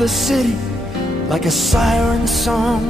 the city like a siren song.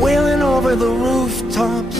Wailing over the rooftops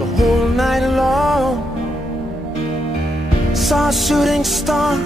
the whole night long. Saw a shooting star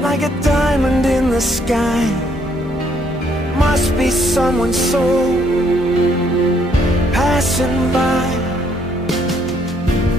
like a diamond in the sky. Must be someone's soul passing by.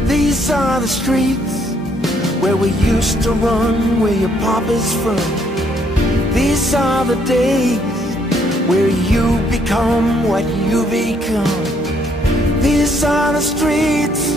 These are the streets where we used to run, where your papa's from These are the days where you become what you become These are the streets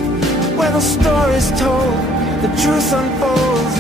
where the story's told The truth unfolds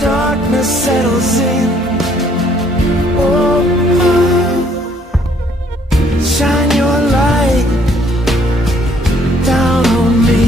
darkness settles in oh. shine your light down on me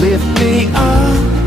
Lift me up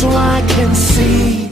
so I can see.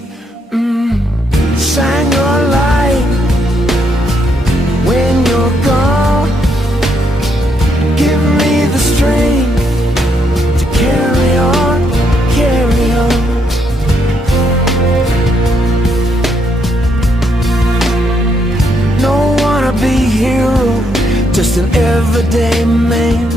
Just an everyday man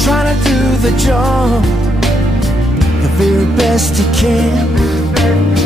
trying to do the job the very best he can.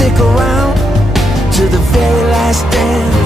stick around to the very last dance.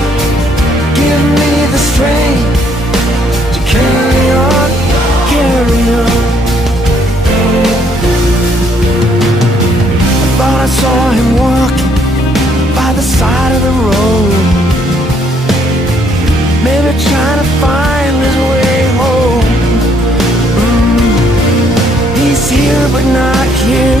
but not here.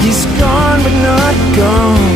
He's gone but not gone.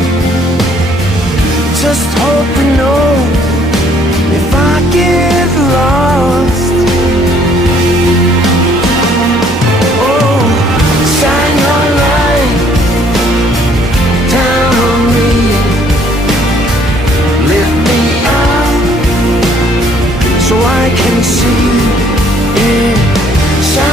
Just hoping know.